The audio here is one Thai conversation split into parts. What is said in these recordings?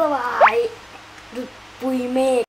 บายดุดปุยเมฆ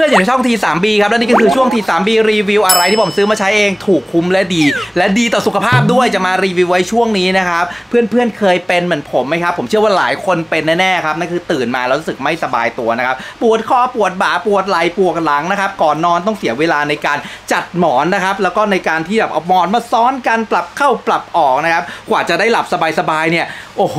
พื่อนๆอยู่ในช่อง T3B ครับและนี่ก็คือช่วง T3B รีวิวอะไรที่ผมซื้อมาใช้เองถูกคุ้มและดี และดีต่อสุขภาพด้วยจะมารีวิวไว้ช่วงนี้นะครับ เพื่อนๆเคยเป็นเหมือนผมไหมครับ ผมเชื่อว่าหลายคนเป็นแน่ๆครับนั่นคือตื่นมาแล้วรู้สึกไม่สบายตัวนะครับปวดคอปวดบ่าปวดไหล่ปวดหลังนะครับก่อนนอนต้องเสียเวลาในการจัดหมอนนะครับแล้วก็ในการที่แบบเอาหมอนมาซ้อนกันปรับเข้าปรับออกนะครับกว่าจะได้หลับสบายๆเนี่ยโอ้โห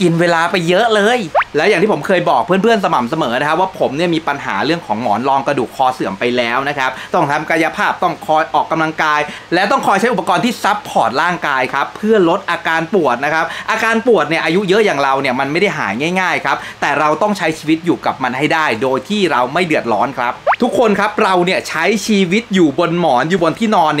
กินเวลาไปเยอะเลยแล้วอย่างที่ผมเคยบอกเพื่อนๆสม่ำเสมอนะครับว่าผมเนี่ยมีปัญหาเรื่องของหมอนรองกระดูกคอเสื่อมไปแล้วนะครับต้องทำกายภาพต้องคอยออกกำลังกาย และต้องคอยใช้อุปกรณ์ที่ซับพอร์ตร่างกายครับเพื่อลดอาการปวดนะครับอาการปวดเนี่ยอายุเยอะอย่างเราเนี่ยมันไม่ได้หายง่ายๆครับแต่เราต้องใช้ชีวิตอยู่กับมันให้ได้ โดยที่เราไม่เดือดร้อนครับ ทุกคนครับเราเนี่ยใช้ชีวิตอยู่บนหมอนอยู่บนที่นอนเ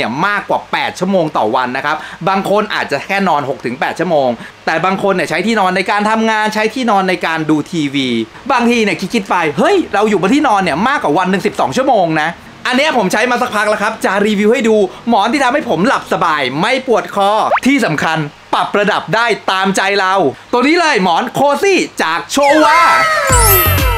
นี่ยมากกว่า 8 ชั่วโมงต่อวันนะครับบางคนอาจจะแค่นอน 6-8 ชั่วโมง แต่บางคนเนี่ยใช้ที่นอนในการทำงานใช้ที่นอนในการดูทีวี บางทีเนี่ยคิดๆไปเฮ้ยเราอยู่บนที่นอนเนี่ยมากกว่าวันหนึ่ง12 ชั่วโมงนะอันนี้ผมใช้มาสักพักแล้วครับ จะรีวิวให้ดูหมอนที่ทำให้ผมหลับสบาย ไม่ปวดคอ ที่สำคัญปรับระดับได้ตามใจเรา ตัวนี้เลยหมอนโคซี่จากโชวา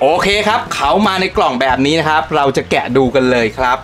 โอเคครับ เขามาในกล่องแบบนี้นะครับ เราจะแกะดูกันเลยครับ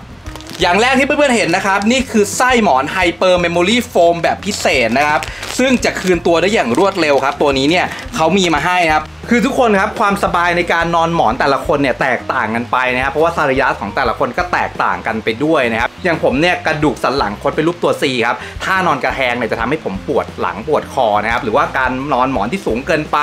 อย่างแรกที่เพื่อนๆเห็นนะครับ นี่คือไส้หมอน hyper memory foam แบบพิเศษนะครับ ซึ่งจะคืนตัวได้อย่างรวดเร็วครับ ตัวนี้เนี่ยเขามีมาให้ครับ คือทุกคนครับความสบายในการนอนหมอนแต่ละคนเนี่ยแตกต่างกันไปนะครับ เพราะว่าสรีระของแต่ละคนก็แตกต่างกันไปด้วยนะครับ อย่างผมเนี่ยกระดูกสันหลังคดเป็นรูปตัว C ครับ ถ้านอนกระแทงเนี่ยจะทำให้ผมปวดหลังปวดคอนะครับ หรือว่าการนอนหมอนที่สูงเกินไป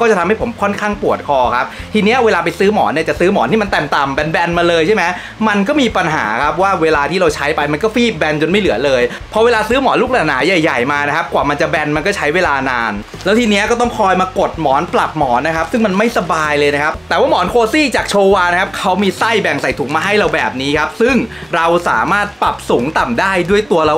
ก็จะทำให้ผมค่อนข้างปวดคอครับ ทีเนี้ยเวลาไปซื้อหมอนเนี่ยจะซื้อหมอนที่มันต่ำๆแบนๆมาเลยใช่ไหมมันก็มีปัญหาครับว่าเวลาที่เราใช้ไปมันก็ฟีบแบนจนไม่เหลือเลย พอเวลาซื้อหมอนลูกหนาๆใหญ่ ๆมานะครับกว่ามันจะแบนมันก็ใช้เวลานาน แล้วทีเนี้ยก็ต้องคอยมากดหมอนปรับหมอนนะครับ ซึ่งมันไม่สบายเลยนะครับ แต่ว่าหมอนโคซี่จากโชวานะครับเขามีไส้แบ่งใส่ถุงมาให้เราแบบนี้ครับ ซึ่งเราสามารถปรับสูงต่ำได้ด้วยตัวเรา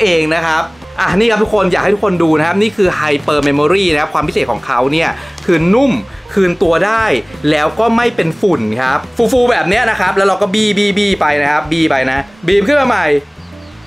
เองนะครับอะนี่ครับทุกคนอยากให้ทุกคนดูนะครับ นี่คือ Hyper Memory นะครับ ความพิเศษของเขาเนี่ย คือนุ่มคืนตัวได้แล้วก็ไม่เป็นฝุ่นครับ ฟูๆแบบเนี้ยนะครับ แล้วเราก็บีบีบีไปนะครับ บีไปนะ บีบขึ้นมาใหม่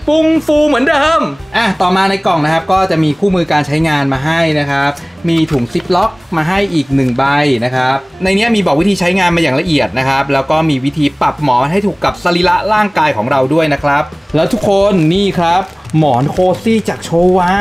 ปุ้งฟูเหมือนเดิม อะต่อมาในกล่องนะครับ ก็จะมีคู่มือการใช้งานมาให้นะครับ มีถุงซิปล็อกมาให้อีก 1 ใบนะครับ ในเนี้ยมีบอกวิธีใช้งานมาอย่างละเอียดนะครับ แล้วก็มีวิธีปรับหมอนให้ถูกกับสรีระร่างกายของเราด้วยนะครับ แล้วทุกคนนี่ครับ หมอนโคซี่จากโชวา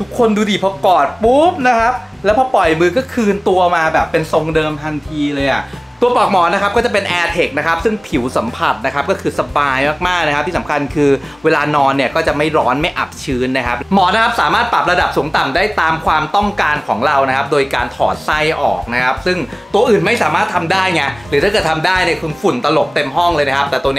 ทุกคนดูดิพอกอดปุ๊บนะครับแล้วพอปล่อยมือก็คืนตัวมาแบบเป็นทรงเดิมทันทีเลยอะ ตัวปลอกหมอนนะครับก็จะเป็น Air t e c นะครับซึ่งผิวสัมผัสนะครับก็คือสบายมากๆนะครับ ที่สำคัญคือเวลานอนเนี่ยก็จะไม่ร้อนไม่อับชื้นนะครับหมอนนะครับสามารถปรับระดับสูงต่ำได้ตามความต้องการของเรานะครับ โดยการถอดไส้ออกนะครับ ซึ่งตัวอื่นไม่สามารถทำได้ไงหรือถ้าเกิดทำได้เนี่ยคือฝุ่นตลบเต็มห้องเลยนะครับ แต่ตัวเ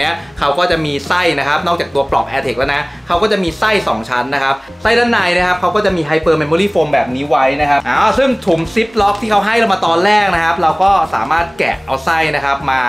นี้ยเขาก็จะมีไส้นะครับ นอกจากตัวปลอก Air t e c แล้วนะเขาก็จะมีไส้ 2 ชั้นนะครับไส้ด้านในนะครับเขาก็จะมี Hyper Memory Foam แบบนี้ไว้นะครับอ้าวซึ่งถุงซิปล็อกที่เขาให้เรามาตอนแรกนะครับ เราก็สามารถแกะเอาไส้นะครับมา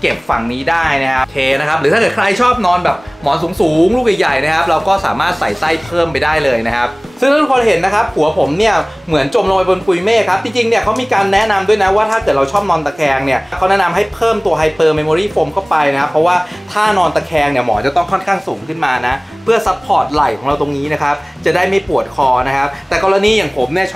เก็บฝั่งนี้ได้นะครับเทนะครับ หรือถ้าเกิดใครชอบนอนแบบหมอนสูงๆ ลูกใหญ่ๆนะครับ เราก็สามารถใส่ไส้เพิ่มไปได้เลยนะครับ ซึ่งทุกคนเห็นนะครับหัวผมเนี่ยเหมือนจมลงไปบนปุยเมฆครับจริงๆเนี่ยเขามีการแนะนำด้วยนะว่าถ้าเกิดเราชอบนอนตะแคงเนี่ยเขาแนะนำให้เพิ่มตัว hyper memory foam เข้าไปนะครับเพราะว่าถ้านอนตะแคงเนี่ยหมอนจะต้องค่อนข้างสูงขึ้นมานะเพื่อ support ไหล่ของเราตรงนี้นะครับจะได้ไม่ปวดคอนะครับแต่กรณีอย่างผมเนี่ยช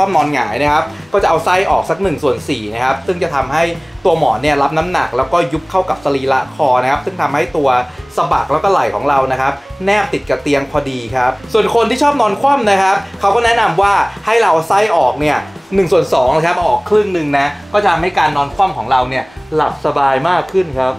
อบนอนหงายนะครับก็จะเอาไส้ออกสัก1ส่วน4นะครับซึ่งจะทำให้ตัวหมอนเนี่ยรับน้ำหนัก แล้วก็ยุบเข้ากับสรีระคอนะครับซึ่งทำให้ตัว สะบักแล้วก็ไหล่ของเรานะครับ แนบติดกับเตียงพอดีครับ ส่วนคนที่ชอบนอนคว่ำนะครับเขาก็แนะนำว่าให้เราเอาไส้ออกเนี่ย1ส่วน2นะครับเอาออกครึ่งหนึ่งนะก็จะทำให้การนอนคว่ำของเราเนี่ยหลับสบายมากขึ้นครับ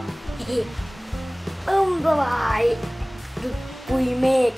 อืมสบายดุดปุยเมฆ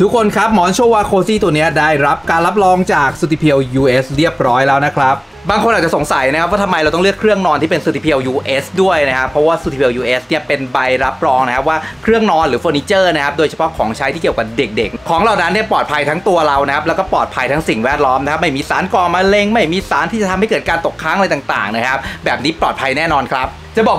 ทุกคนครับหมอนโชวาโคซี่ตัวเนี้ยได้รับการรับรองจากสุติเพียว US เรียบร้อยแล้วนะครับ บางคนอาจจะสงสัยนะครับว่าทำไมเราต้องเลือกเครื่องนอนที่เป็น CertiPUR-US ด้วยนะครับเพราะว่า CertiPUR-US เนี่ยเป็นใบรับรองนะครับว่าเครื่องนอนหรือเฟอร์นิเจอร์นะครับโดยเฉพาะของใช้ที่เกี่ยวกับเด็กๆ ของเหล่านั้นเนี่ยปลอดภัยทั้งตัวเรานะครับแล้วก็ปลอดภัยทั้งสิ่งแวดล้อมนะครับไม่มีสารก่อมะเร็งไม่มีสารที่จะทำให้เกิดการตกค้างอะไรต่างๆนะครับแบบนี้ปลอดภัยแน่นอนครับจะบอกเ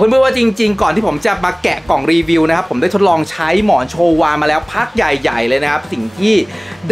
พื่อนๆว่าจริงๆ ก่อนที่ผมจะมาแกะกล่องรีวิวนะครับผมได้ทดลองใช้หมอนโชวามาแล้วพักใหญ่ๆเลยนะครับ สิ่งที่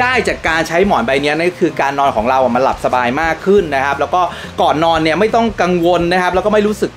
ได้จากการใช้หมอนใบนี้นั่นก็คือการนอนของเราอะมันหลับสบายมากขึ้นนะครับ แล้วก็ก่อนนอนเนี่ยไม่ต้องกังวลนะครับ แล้วก็ไม่รู้สึก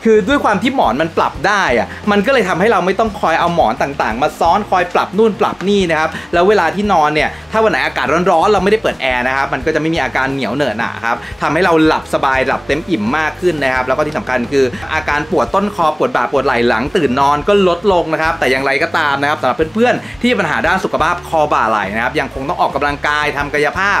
คือด้วยความที่หมอนมันปรับได้อะมันก็เลยทำให้เราไม่ต้องคอยเอาหมอนต่างๆ มาซ้อนคอยปรับนู่นปรับนี่นะครับแล้วเวลาที่นอนเนี่ยถ้าวันไหนอากาศร้อนๆเราไม่ได้เปิดแอร์นะครับมันก็จะไม่มีอาการเหนียวเหนอะหนะครับทำให้เราหลับสบายหลับเต็มอิ่มมากขึ้นนะครับแล้วก็ที่สำคัญคืออาการปวดต้นคอปวดบ่าปวดไหล่หลังตื่นนอนก็ลดลงนะครับแต่อย่างไรก็ตามนะครับสำหรับเพื่อนๆที่มีปัญหาด้านสุขภาพคอบ่าไหล่นะครับยังคงต้องออกกำลังกายทำกายภาพ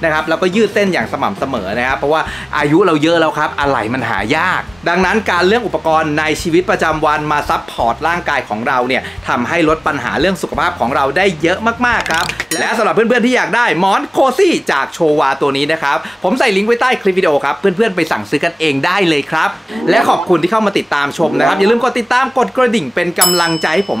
นะครับแล้วก็ยืดเส้นอย่างสม่ำเสมอนะครับเพราะว่าอายุเราเยอะแล้วครับอะไรมันหายาก ดังนั้นการเลือกอุปกรณ์ในชีวิตประจำวันมา support ร่างกายของเราเนี่ยทำให้ลดปัญหาเรื่องสุขภาพของเราได้เยอะมากๆครับ และสำหรับเพื่อนๆที่อยากได้หมอนโคซี่จากโชวาตัวนี้นะครับ ผมใส่ลิงก์ไว้ใต้คลิปวิดีโอครับ เพื่อนๆไปสั่งซื้อกันเองได้เลยครับ และขอบคุณที่เข้ามาติดตามชมนะครับ อย่าลืมกดติดตามกดกระดิ่งเป็นกำลังใจให้ผม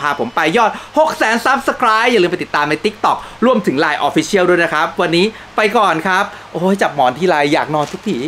พาผมไปยอด 6 0 0 0 0 Subscribe อย่าลืมไปติดตามใน TikTok รวมถึง Line Official ด้วยนะครับ วันนี้ไปก่อนครับ โอ้ยจับหมอนที่ไรอยากนอนทุกที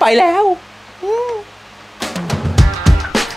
ไปแล้ว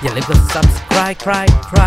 อย่าลืมกด subscribe ใครใคร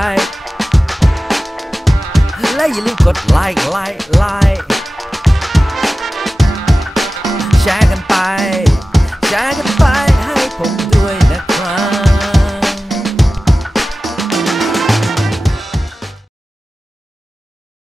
และอย่าลืมกดไลค์ไลค์ไลค์